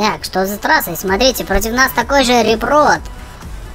Так, что за трассой? Смотрите, против нас такой же репрод.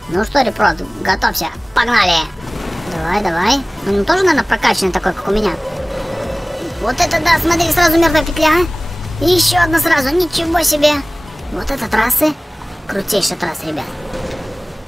Ну что, репрод, готовься. Погнали! Давай, давай. У него тоже, наверное, прокачанный такой, как у меня. Вот это да, смотри, сразу мертвая петля. И еще одна сразу, ничего себе. Вот это трассы. Крутейшая трасса, ребят.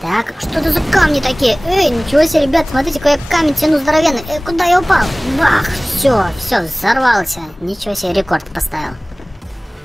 Так, что это за камни такие? Эй, ничего себе, ребят, смотрите, какой я камень тяну здоровенный. Э, куда я упал? Бах, все, все, взорвался. Ничего себе, рекорд поставил.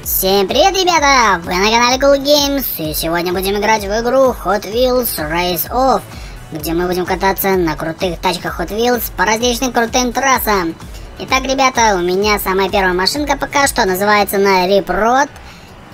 Всем привет, ребята! Вы на канале Cool Games, и сегодня будем играть в игру Hot Wheels Race Off, где мы будем кататься на крутых тачках Hot Wheels по различным крутым трассам. Итак, ребята, у меня самая первая машинка пока что называется на Rip Road,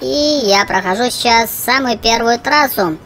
и я прохожу сейчас самую первую трассу.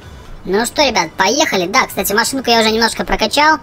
Ну что, ребят, поехали. Да, кстати, машинку я уже немножко прокачал.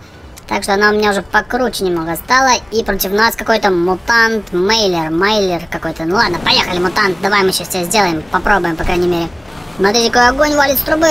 Так что она у меня уже покруче немного стала. И против нас какой-то мутант Мейлер. Мейлер какой-то. Ну ладно, поехали, мутант. Давай мы сейчас тебя сделаем. Попробуем, по крайней мере. Смотрите, какой огонь валит с трубы.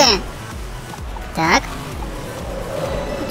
Так.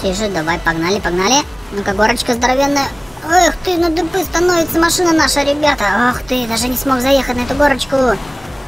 Тише, давай, погнали, погнали. Ну-ка, горочка здоровенная. Эх ты, на дыбы становится машина наша, ребята. Ах ты, даже не смог заехать на эту горочку.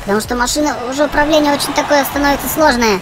Потому что машина, уже управление очень такое становится сложное.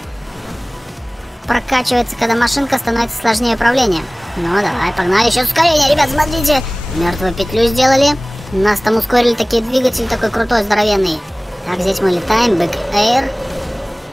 Прокачивается, когда машинка становится сложнее управления. Ну, давай, погнали. Еще ускорение, ребят, смотрите. Мертвую петлю сделали. Нас там ускорили такие двигатели, такой крутой, здоровенный. Так, здесь мы летаем, Big Air.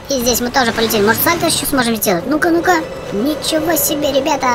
И здесь мы тоже полетели. Может, сальто еще сможем сделать? Ну-ка, ну-ка. Ничего себе, ребята.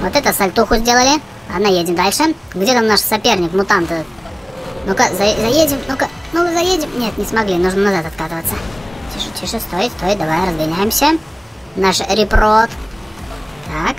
Вот это сальтуху сделали. Ладно, едем дальше. Где там наш соперник, мутант? Ну-ка, за заедем. Ну-ка, ну заедем. Нет, не смогли, нужно назад откатываться. Тише, тише, стой, стой, давай, разгоняемся. Наш репрод. Так.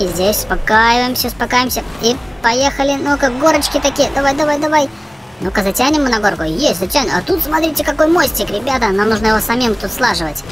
И здесь успокаиваемся, успокаиваемся. И поехали. Ну-ка, горочки такие. Давай, давай, давай. Ну-ка, затянем мы на горку. Есть, затянем. А тут, смотрите, какой мостик, ребята. Нам нужно его самим тут слаживать.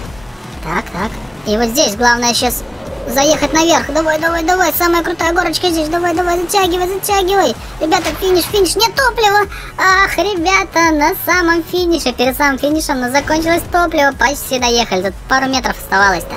Так, так. И вот здесь главное сейчас заехать наверх. Давай, давай, давай. Самая крутая горочка здесь. Давай, давай, затягивай, затягивай. Ребята, финиш, финиш. Нет топлива. Ах, ребята, на самом финише, перед самым финишем, но закончилось топливо. Почти доехали. Тут пару метров оставалось-то.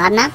Ладно.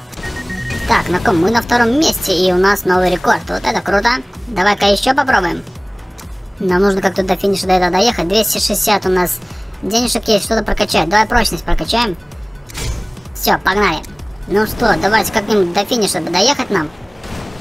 Так, на ком? Мы на втором месте, и у нас новый рекорд. Вот это круто. Давай-ка еще попробуем. Нам нужно как-то до финиша до этого доехать. 260 у нас денежек есть, что-то прокачать. Давай прочность прокачаем. Все, погнали. Ну что, давайте как-нибудь до финиша доехать нам.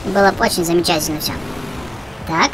Было бы очень замечательно все. Так.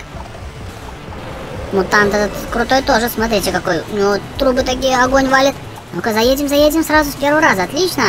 Мутант этот крутой тоже, смотрите какой. У него трубы такие, огонь валит. Ну-ка, заедем, заедем сразу с первого раза. Отлично.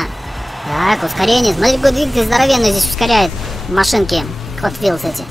Так, ускорение. Смотри, какой двигатель здоровенный здесь ускоряет машинки. Hot Wheels эти.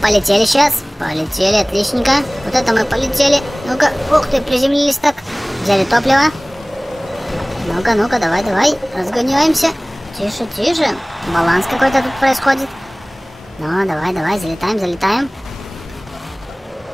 Полетели сейчас. Полетели, отличненько. Вот это мы полетели. Ну-ка, ух ты, приземлились так. Взяли топливо. Ну-ка, ну-ка, давай, давай. Разгоняемся. Тише, тише. Баланс какой-то тут происходит. Ну, давай, давай, залетаем, залетаем.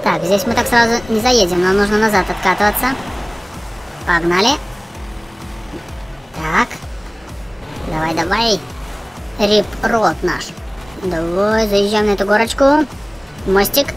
Так, здесь мы так сразу не заедем. Нам нужно назад откатываться. Погнали. Давай, давай. Рип рот наш. Давай, заезжаем на эту горочку. Мостик.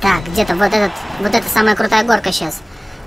Так, где-то вот этот, вот эта самая крутая горка сейчас.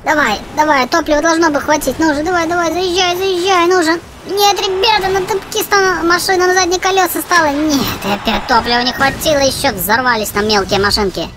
Давай, давай, топлива должно бы хватить. Ну же, давай, давай, заезжай, заезжай, нужен. Нет, ребята, на топки машина на задние колеса стала. Нет, опять топлива не хватило, еще взорвались там мелкие машинки.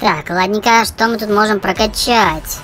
Так, ладненько, что мы тут можем прокачать?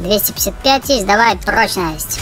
255 есть, давай, прочность.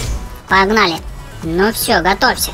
Погнали. Ну все, готовься.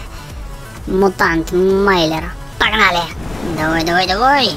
Мутант Мейлер. Погнали. Давай, давай, давай.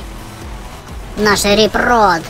Наш репрод.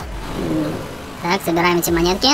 Так, собираем эти монетки.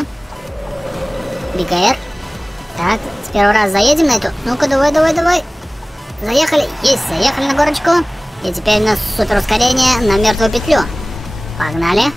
БКР. Так, с первого раза заедем на эту. Ну-ка, давай, давай, давай. Заехали. Есть, заехали на горочку. И теперь у нас супер ускорение на мертвую петлю. Погнали.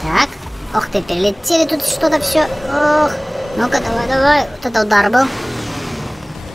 Так. Ох ты, перелетели тут что-то все. Ох. Ну-ка, давай, давай. Вот это удар был.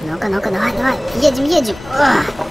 Ну-ка, ну-ка, давай, давай. Едем, едем. Ох.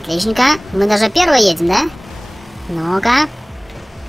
Отличненько. Мы даже первые едем, да? Ну-ка.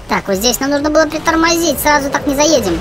Так, вот здесь нам нужно было притормозить. Сразу так не заедем.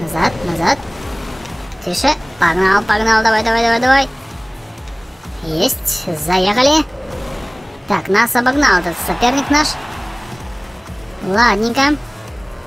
Назад, назад. Тише. Погнал, погнал. Давай, давай, давай, давай. Есть. Заехали. Так, нас обогнал этот соперник наш. Ладненько.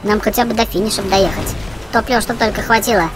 Нам хотя бы до финиша доехать. Топлива, чтобы только хватило.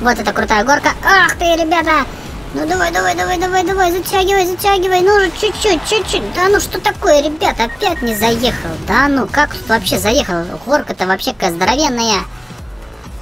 Вот эта крутая горка. Ах ты, ребята! Ну давай, давай, давай, давай, давай, затягивай, затягивай. Ну уже чуть-чуть, чуть-чуть. Да ну что такое, ребят, опять не заехал. Да ну как тут вообще заехал? Горка-то вообще какая здоровенная.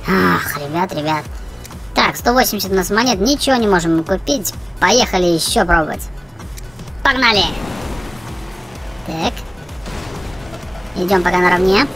Ах, ребят, ребят. Так, 180 у нас монет, ничего не можем купить. Поехали еще пробовать. Погнали! Так. Идем пока наравне.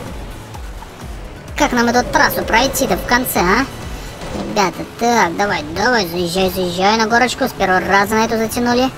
Как нам эту трассу пройти-то в конце, а? Ребята, так, давай, давай, заезжай, заезжай на горочку. С первого раза на эту затянули.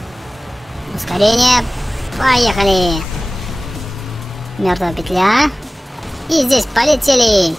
Ускорение. Поехали. Мертвая петля. И здесь полетели.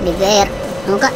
Бигейр. Ну-ка.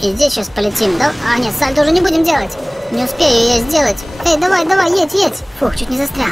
И здесь сейчас полетим. Да? А, нет, сальто уже не будем делать. Не успею я сделать. Эй, давай, давай, едь, едь. Фух, чуть не застрял.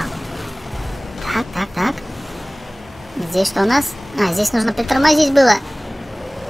Так, так, так. Здесь что у нас? А, здесь нужно притормозить было.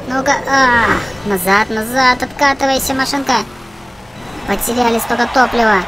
Ну-ка, а, назад, назад, откатывайся, машинка. Потеряли столько топлива.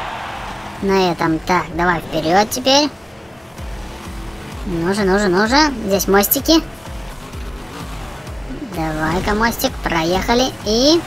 На этом. Так, давай вперед теперь. Ну же, ну же, ну же. Здесь мостики. Давай-ка мостик, проехали. И...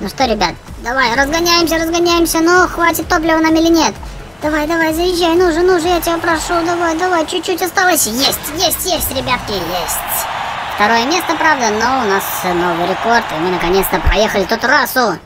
Ну что, ребят, давай, разгоняемся, разгоняемся. Ну, хватит топлива нам или нет? Давай, давай, заезжай, ну же, ну же, я тебя прошу. Давай, давай, чуть-чуть осталось. Есть, есть, есть, ребятки, есть. Второе место, правда, но у нас новый рекорд, и мы наконец-то проехали эту трассу.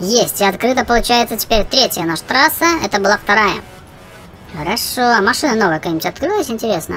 Есть, и открыта получается теперь третья наша трасса, это была вторая. Хорошо, а машина новая какая-нибудь открылась, интересно?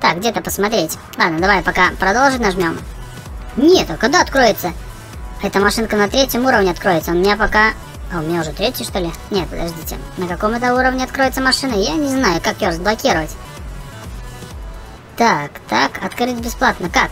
Так, где-то посмотреть. Ладно, давай пока продолжить нажмем. Нет, а когда откроется? Эта машинка на третьем уровне откроется, у меня пока... А, у меня уже третий, что ли? Нет, подождите. На каком это уровне откроется машина? Я не знаю, как ее разблокировать. Так, так, открыть бесплатно. Как?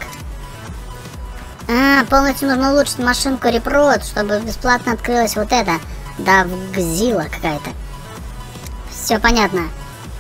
А, полностью нужно улучшить машинку Репрод, чтобы бесплатно открылась вот эта. Давгзила какая-то. Все понятно.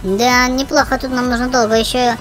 Да, неплохо, тут нам нужно долго еще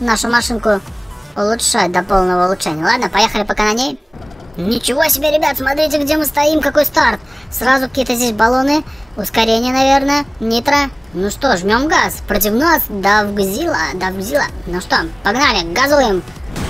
нашу машинку улучшать до полного улучшения. Ладно, поехали пока на ней. Ничего себе, ребят, смотрите, где мы стоим, какой старт. Сразу какие-то здесь баллоны, ускорение, наверное, нитро. Ну что, жмем газ, против нас, давгзила, давгзила. Ну что, погнали, газуем.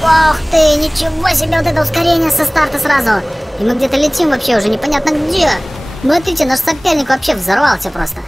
Ох ты, ничего себе, вот это ускорение со старта сразу. И мы где-то летим вообще уже непонятно где. Смотрите, наш соперник вообще взорвался просто.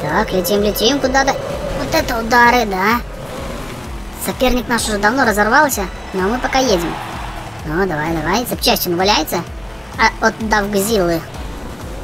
Так, летим, летим куда-то. Вот это удары, да. Соперник наш уже давно разорвался, но мы пока едем. Ну, давай, давай. Запчасти он валяется. А, от Давгзилы.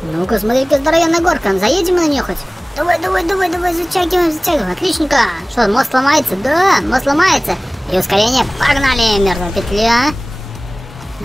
Ну-ка, смотри-ка, здоровенная горка. Заедем на нее хоть? Давай, давай, давай, давай, затягиваем, затягиваем. Отличненько. Что, мост ломается? Да, мост ломается. И ускорение. Погнали, мертвая петля.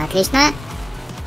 Отлично.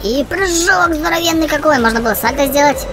И прыжок здоровенный какой. Можно было сальто сделать.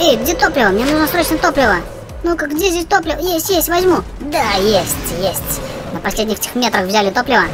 Эй, где топливо? Мне нужно срочно топливо. Ну-ка, где здесь топливо? Есть, есть, возьму. Да, есть, есть. На последних тех метрах взяли топливо.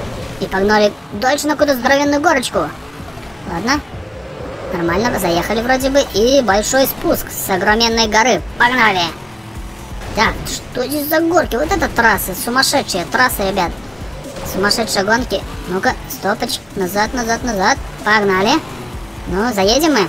И погнали дальше на какую-то здоровенную горочку. Ладно. Нормально, заехали вроде бы. И большой спуск с огроменной горы. Погнали! Так, что здесь за горки? Вот это трассы, сумасшедшие трассы, ребят. Сумасшедшие гонки. Ну-ка, стопочек, назад, назад, назад. Погнали. Ну, заедем мы?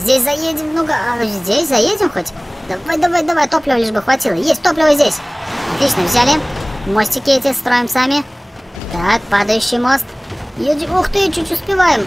Здесь заедем, ну-ка, а здесь заедем хоть? Давай, давай, давай, топлива лишь бы хватило. Есть топливо здесь. Отлично, взяли. Мостики эти строим сами. Так, падающий мост. Юди... Ух ты, чуть успеваем.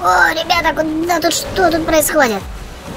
О, ребята, куда тут что тут происходит?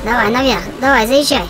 Давай, наверх, давай, заезжай.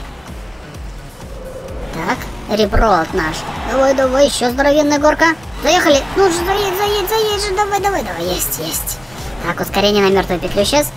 Так, репрод наш. Давай, давай, еще здоровенная горка. Заехали. Ну же, заедь, заедь, заедь же. Давай, давай, давай. Есть, есть. Так, ускорение на мертвую петлю сейчас.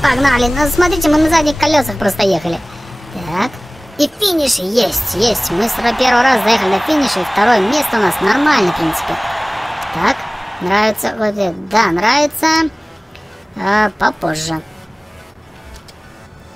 Погнали. Ну, смотрите, мы на задних колесах просто ехали. Так. И финиш есть, есть. Мы с первый раз заехали на финише. И второе место у нас нормально, в принципе. Так, нравится вот это. Да, нравится. А, попозже.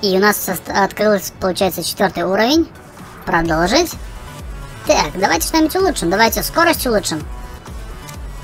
И у нас открылся, получается, четвертый уровень. Продолжить. Так, давайте что-нибудь улучшим. Давайте скорость улучшим.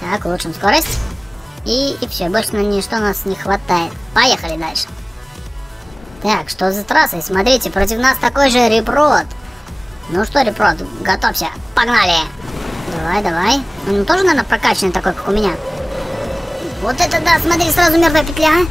Так, улучшим скорость. И, и все, больше на ничто нас не хватает. Поехали дальше. Так, что за трасса? Смотрите, против нас такой же репрод. Ну что, репрод, готовься. Погнали! Давай, давай. Он тоже, наверное, прокачанный такой, как у меня. Вот это да, смотри, сразу мертвая петля.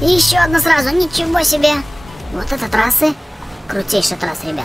И еще одна сразу, ничего себе. Вот это трассы. Крутейшая трасса, ребят.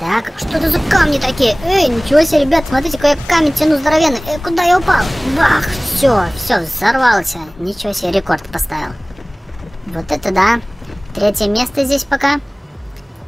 Так, что это за камни такие? Эй, ничего себе, ребят, смотрите, какой я камень тяну здоровенный. Эй, куда я упал? Бах, все, все, взорвался. Ничего себе, рекорд поставил. Вот это да. Третье место здесь пока.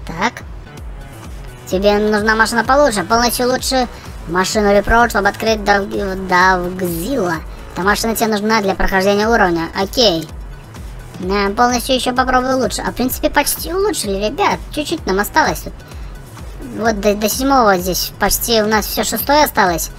Так. Тебе нужна машина получше. Полностью лучше машину репрод, чтобы открыть Дав... Эта машина тебе нужна для прохождения уровня. Окей. На, полностью еще попробую лучше. А в принципе почти улучшили, ребят. Чуть-чуть нам осталось тут. Вот до, до седьмого здесь почти у нас все шестое осталось.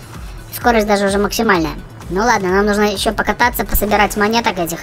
Скорость даже уже максимальная. Ну ладно, нам нужно еще покататься, пособирать монеток этих,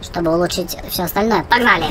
чтобы улучшить все остальное. Погнали!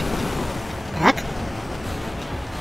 Так.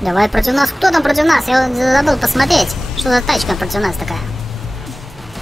Давай против нас. Кто там против нас? Я забыл посмотреть. Что за тачка против нас такая?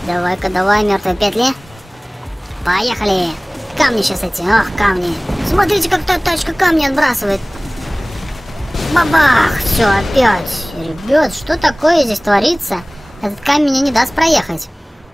Давай-ка, давай, мертвые петли. Поехали! Камни сейчас эти. Ох, камни. Смотрите, как та тачка камни отбрасывает. Бабах! Все, опять. Ребят, что такое здесь творится? Этот камень мне не даст проехать.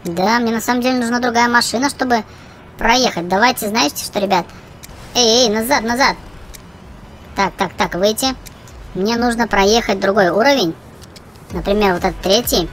Да, мне на самом деле нужна другая машина, чтобы проехать. Давайте, знаете что, ребят? Эй, эй, назад, назад. Так, так, так, выйти. Мне нужно проехать другой уровень. Например, вот этот третий.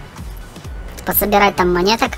Пособирать там монеток.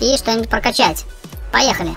И что-нибудь прокачать. Поехали.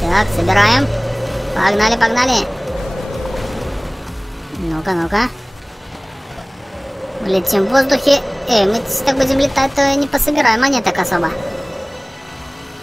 Так, собираем. Погнали, погнали. Ну-ка, ну-ка. Летим в воздухе. Эй, мы если так будем летать, то не пособираем монеток особо.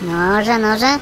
Ну же, ну же.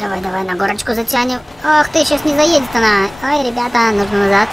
Давай, давай, на горочку затянем. Ах ты, сейчас не заедет она. Ай, ребята, нужно назад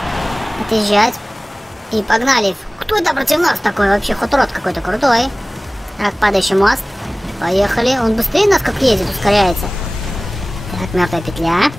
отъезжать. И погнали. Кто это против нас такой? Вообще хот-рот какой-то крутой. Так, падающий мост. Поехали. Он быстрее нас как едет, ускоряется. Так, мертвая петля.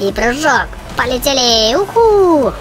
И прыжок. Полетели. Уху.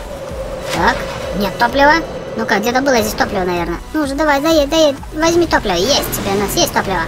Так, нет топлива. Ну-ка, где-то было здесь топливо, наверное. Ну уже давай, заедь, заедь. Возьми топливо. Есть, тебе у нас есть топливо.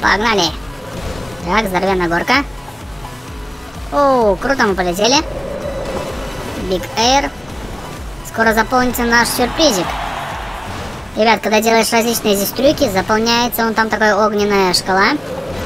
Погнали. Так, здоровенная горка. О, круто мы полетели. Big Air. Скоро заполнится наш сюрпризик. Ребят, когда делаешь различные здесь трюки, заполняется он там такая огненная шкала.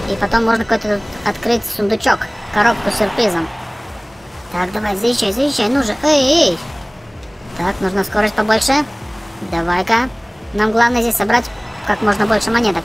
И потом можно какой-то открыть сундучок, коробку с сюрпризом. Так, давай, заезжай, заезжай, ну же, эй, эй. Так, нужна скорость побольше. Давай-ка. Нам главное здесь собрать как можно больше монеток.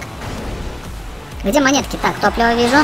Где монетки? Так, топливо вижу.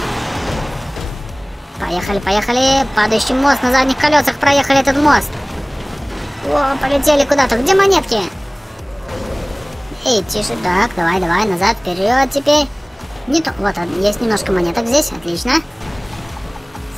Поехали, поехали. Падающий мост на задних колесах. Проехали этот мост. О, полетели куда-то. Где монетки? Эй, тише. Так, давай, давай, назад, вперед теперь. Не то. Вот, есть немножко монеток здесь. Отлично.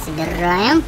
Собираем.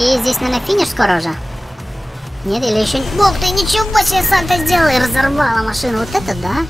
И здесь, наверное, финиш скоро уже. Нет, или еще... Бог ты, ничего себе Санта сделал и разорвала машину. Вот это да.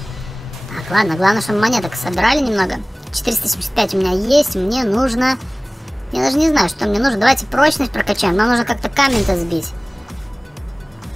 Так, ладно, главное, чтобы монеток собирали немного. 475 у меня есть, мне нужно... Я даже не знаю, что мне нужно. Давайте прочность прокачаем. Нам нужно как-то камень-то сбить.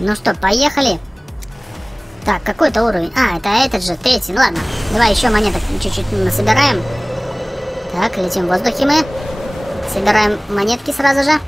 Ну что, поехали. Так, какой-то уровень. А, это этот же, третий. Ну ладно. Давай еще монеток чуть-чуть насобираем. Так, летим в воздухе мы. Собираем монетки сразу же.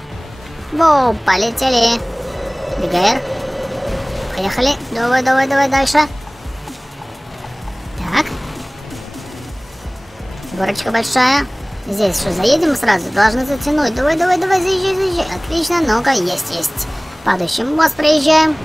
Воу, полетели. БГР. Поехали. Давай, давай, давай дальше. Так. Горочка большая. Здесь что, заедем сразу? Должны затянуть. Давай, давай, давай, заезжай, заезжай. Отлично, ну-ка, есть, есть. Падающий мост проезжаем.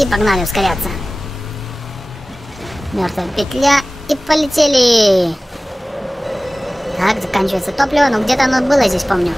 И погнали ускоряться. Мертвая петля. И полетели. Так, заканчивается топливо. Ну, где-то оно было здесь, помню.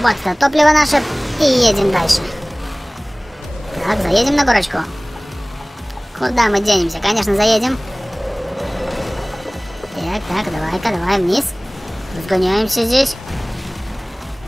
Вот это топливо наше. И едем дальше. Так, заедем на горочку. Куда мы денемся? Конечно, заедем. Так, так, давай-ка, давай вниз. Разгоняемся здесь.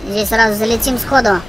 Здесь сразу залетим сходу.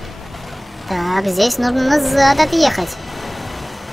Так, здесь нужно назад отъехать.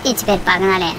И теперь погнали.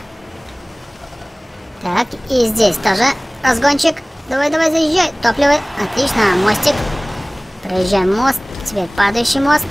Так, и здесь тоже разгончик. Давай, давай, заезжай. Топливо. Отлично, мостик. Проезжаем мост. Теперь падающий мост.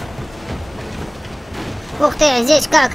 Ух ты, здесь как?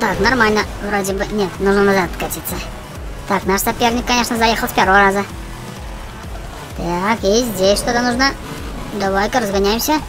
Так, нормально. Вроде бы... Нет, нужно назад катиться. Так, наш соперник, конечно, заехал с первого раза. Так, и здесь что-то нужно. Давай-ка разгоняемся.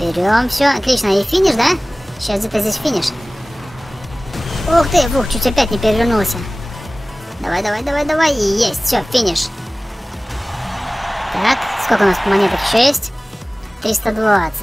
Берем все. Отлично. И финиш, да? Сейчас где-то здесь финиш. Ух ты, фух, чуть опять не перевернулся. Давай, давай, давай, давай. И есть, все, финиш. Так, сколько у нас монеток еще есть? 320.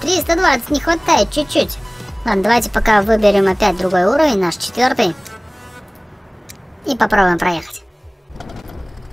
320 не хватает, чуть-чуть. Ладно, давайте пока выберем опять другой уровень, наш четвертый. И попробуем проехать.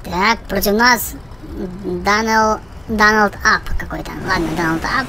Так, против нас Данел... Доналд Ап какой-то. Ладно, Доналд Ап.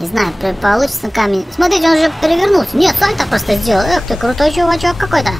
Не знаю, получится камень. Смотрите, он уже перевернулся. Нет, сальто просто сделал. Эх ты, крутой чувачок какой-то.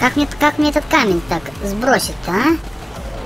Как мне, как мне этот камень так сбросить-то, а?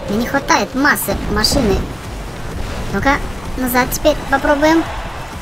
Мне не хватает массы машины. Ну-ка, назад теперь попробуем.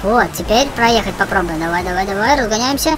Вот, теперь проехать попробуем. Давай, давай, давай, разгоняемся.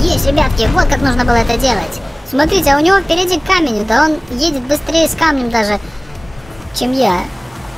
Есть, ребятки, вот как нужно было это делать. Смотрите, а у него впереди камень, да он едет быстрее с камнем даже, чем я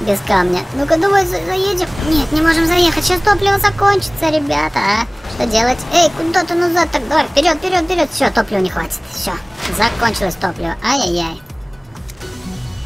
без камня. Ну-ка, давай заедем. Нет, не можем заехать, сейчас топливо закончится, ребята. А? Что делать? Эй, куда ты назад так? Давай, вперед, вперед, вперед. Все, топлива не хватит. Все, закончилось топливо. Ай-яй-яй.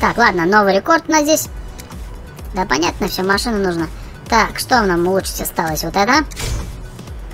Так, ладно, новый рекорд у нас здесь. Да, понятно, все, машину нужно. Так, что нам улучшить осталось? Вот это.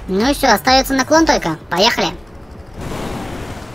Ну и все, остается наклон только. Поехали.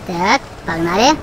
Так, погнали.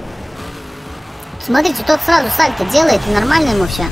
Смотрите, тот сразу сальто делает, и нормально ему все.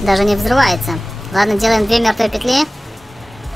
Даже не взрывается. Ладно, делаем две мертвые петли.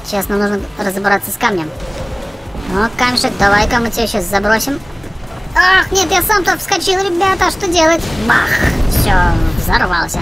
Сейчас нам нужно разобраться с камнем. Ну, камешек, давай-ка мы тебя сейчас забросим. Ах, нет, я сам-то вскочил, ребята, что делать? Бах! Все, взорвался.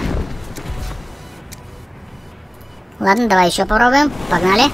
Ладно, давай еще попробуем. Погнали.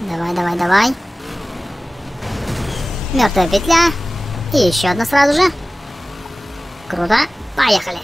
Давай, давай, давай. Мертвая петля. И еще одна сразу же. Круто. Поехали.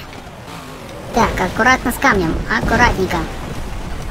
Так, аккуратно с камнем. Аккуратненько.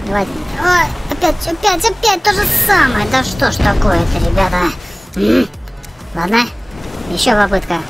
Давай. Ой, опять, опять, опять то же самое. Да что ж такое-то, ребята. М -м. Ладно. Еще попытка.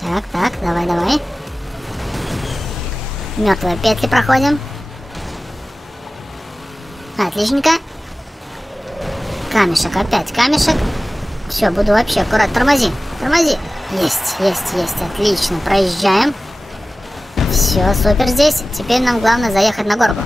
Так, так, давай, давай. Мертвые петли проходим. Отличненько. Камешек, опять камешек. Все, буду вообще аккуратно. Тормози, тормози. Есть, есть, есть. Отлично, проезжаем. Все, супер здесь. Теперь нам главное заехать на горку.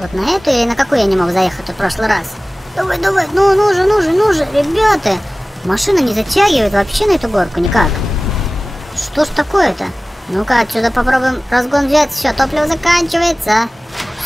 Вот на эту или на какую я не мог заехать в прошлый раз? Давай, давай, ну, ну же, ну же, ну же, ребята. Машина не затягивает вообще на эту горку никак. Что ж такое-то? Ну-ка, отсюда попробуем разгон взять. Все, топливо заканчивается.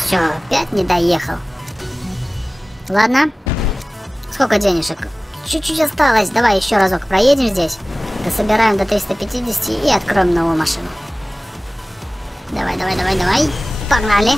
Все, опять не доехал. Ладно. Сколько денежек? Чуть-чуть осталось. Давай еще разок проедем здесь. Дособираем до 350 и откроем новую машину. Давай, давай, давай, давай. Погнали.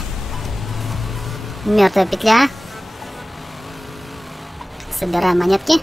Мертвая петля. Собираем монетки.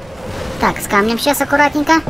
Так, с камнем сейчас аккуратненько.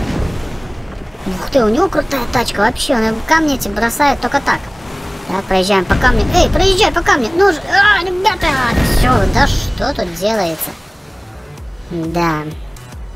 Ух ты, у него крутая тачка вообще. Он камни эти бросает только так. Так, проезжаем по камню. Эй, проезжай по камню. Ну же, а, ребята, все, да что тут делается? Да.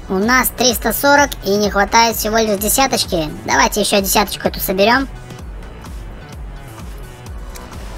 У нас 340 и не хватает всего лишь десяточки. Давайте еще десяточку эту соберем.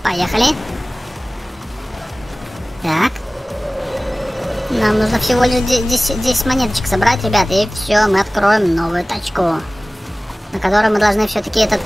Поехали. Так. Нам нужно всего лишь 10, 10 монеточек собрать, ребят, и все, мы откроем новую тачку на которой мы должны все-таки этот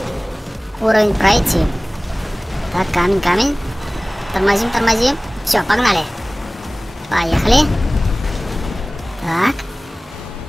уровень пройти. Так, камень, камень. Тормозим, тормозим. Все, погнали. Поехали. Так.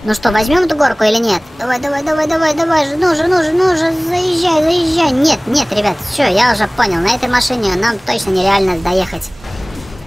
Ну что, возьмем эту горку или нет? Давай, давай, давай, давай, давай. Ну же, ну же, ну же, заезжай, заезжай. Нет, нет, ребят, все, я уже понял. На этой машине нам точно нереально доехать.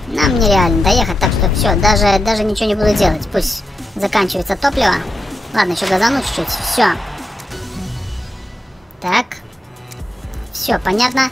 Нам нереально доехать, так что все, даже, даже ничего не буду делать. Пусть заканчивается топливо. Ладно, еще газану чуть-чуть. Все. Так. Все понятно.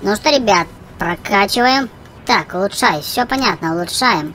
Ну что, ребят, прокачиваем. Так, улучшай. Все понятно, улучшаем.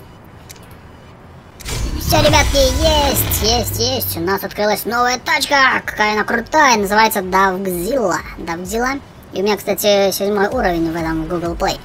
Все, ребятки, есть, есть, есть. У нас открылась новая тачка. Какая она крутая. Называется Давгзила. Давгзила. И у меня, кстати, седьмой уровень в этом Google Play.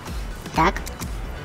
Так.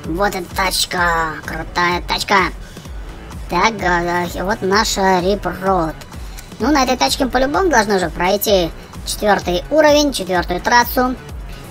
Вот эта тачка. Крутая тачка. Так, вот наша Road. Ну, на этой тачке по-любому должны же пройти четвертый уровень, четвертую трассу.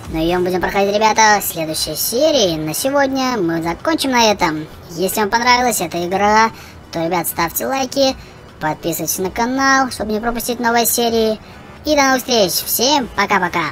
Но ее мы будем проходить, ребята, в следующей серии. На сегодня мы закончим на этом. Если вам понравилась эта игра, то, ребят, ставьте лайки, подписывайтесь на канал, чтобы не пропустить новые серии. И до новых встреч. Всем пока-пока.